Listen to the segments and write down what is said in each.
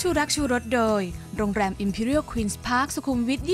ชูรักชูรสโดย โรงแรม Imperial Queen's Park สุขุมวิท 22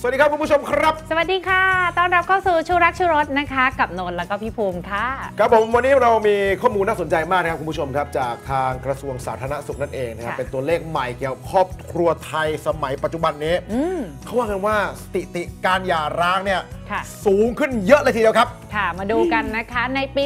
สวัสดีครับ คุณผู้ชมครับ สวัสดีค่ะ ต้อนรับเข้าสู่ชูรักชูรสนะคะ กับนนท์แล้วก็พี่ภูมิค่ะ ครับผมวันนี้เรามีข้อมูลน่าสนใจมากนะครับคุณผู้ชมครับ จากทางกระทรวงสาธารณสุขนั่นเองนะครับค่ะเป็นตัวเลขใหม่เกี่ยวกับครอบครัวไทยสมัยปัจจุบันนี้อืมเขาว่ากันว่าสถิติการหย่าร้างเนี่ยค่ะสูงขึ้นเยอะเลยทีเดียวครับ ค่ะ มาดูกันนะคะในปี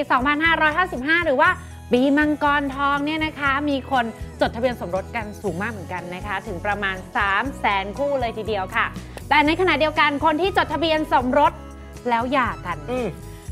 2555 หรือว่า ปีมังกรทองเนี่ยนะคะ มีคนจดทะเบียนสมรสกันสูงมากเหมือนกันนะคะ ถึงประมาณ 3 0 0แสนคู่เลยทีเดียวค่ะ แต่ในขณะเดียวกันคนที่จดทะเบียนสมรสแล้วหย่ากัน อืม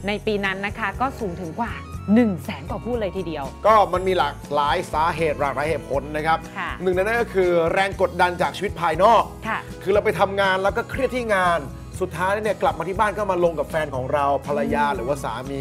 ในปีนั้นนะคะก็สูงถึงกว่า 1 0 0 0 0แสนกว่าคู่เลยทีเดียว ก็มันมีหลากหลายสาเหตุหลากหลายเหตุผลนะครับค่ะ หนึ่งในนั้นก็คือแรงกดดันจากชีวิตภายนอก ค่ะ คือเราไปทำงานแล้วก็เครียดที่งาน สุดท้ายเนี่ยกลับมาที่บ้านก็มาลงกับแฟนของเราภรรยาหรือว่าสามี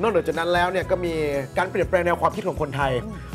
นอกเหนือจากนั้นแล้วเนี่ยก็มีการเปลี่ยนแปลงแนวความคิดของคนไทย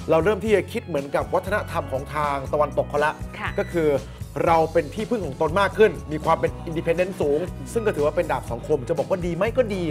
เราเริ่มที่จะคิดเหมือนกับวัฒนธรรมของทางตะวันตกเขาละค่ะก็คือเราเป็นที่พึ่งของตนมากขึ้น มีความเป็นอินดิเพนเดนต์สูง ซึ่งก็ถือว่าเป็นดาบสองคม จะบอกว่าดีไหมก็ดี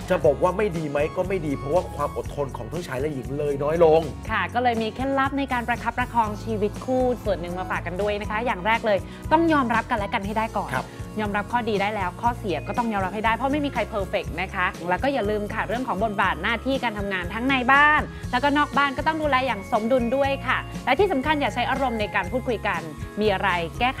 จะบอกว่าไม่ดีไหมก็ไม่ดี เพราะว่าความอดทนของทั้งชายและหญิงเลยน้อยลง ค่ะ ก็เลยมีเคล็ดลับในการประคับประคองชีวิตคู่ส่วนหนึ่งมาฝากกันด้วยนะคะ อย่างแรกเลย ต้องยอมรับกันและกันให้ได้ก่อนครับ ยอมรับข้อดีได้แล้ว ข้อเสียก็ต้องยอมรับให้ได้เพราะไม่มีใครเพอร์เฟกนะคะ แล้วก็อย่าลืมค่ะเรื่องของบทบาทหน้าที่การทำงานทั้งในบ้าน แล้วก็นอกบ้านก็ต้องดูแลอย่างสมดุลด้วยค่ะ และที่สำคัญอย่าใช้อารมณ์ในการพูดคุยกัน มีอะไรแก้ไข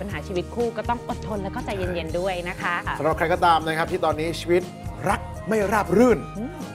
ปัญหาชีวิตคู่ก็ต้องอดทนแล้วก็ใจเย็นๆด้วยนะคะสำหรับใครก็ตามนะครับที่ตอนนี้ชีวิตรักไม่ราบรื่น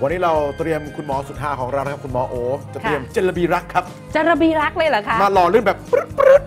วันนี้เราเตรียมคุณหมอสุธาของเรานะครับคุณหมอโอ จะเตรียมค่ะเจลบีรักครับจะระบีรักเลยเหรอคะ มาหล่อลื่นแบบปรึ๊ดปรึ๊ดปรึ๊ดปรึ๊ดนะครับอ่า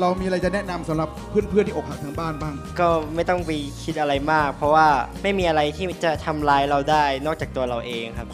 เรามีอะไรจะแนะนำสำหรับเพื่อนๆที่อกหักทางบ้านบ้าง ก็ไม่ต้องไปคิดอะไรมาก เพราะว่าไม่มีอะไรที่จะทำลายเราได้นอกจากตัวเราเองครับ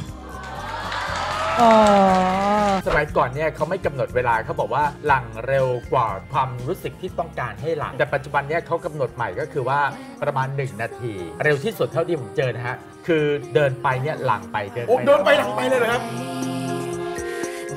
สมัยก่อนเนี่ยเขาไม่กำหนดเวลาเขาบอกว่าหลังเร็วกว่าความรู้สึกที่ต้องการให้หลัง แต่ปัจจุบันเนี่ยเขากำหนดใหม่ก็คือว่าประมาณ 1 นาที เร็วที่สุดเท่าที่ผมเจอนะฮะ คือเดินไปเนี่ยหลังไปเดินโอ้ไปเดินไปหลังไปเลยเหรอครับ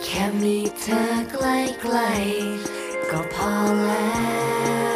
แค่มีเธอใกล้ๆ ก็พอแล้ว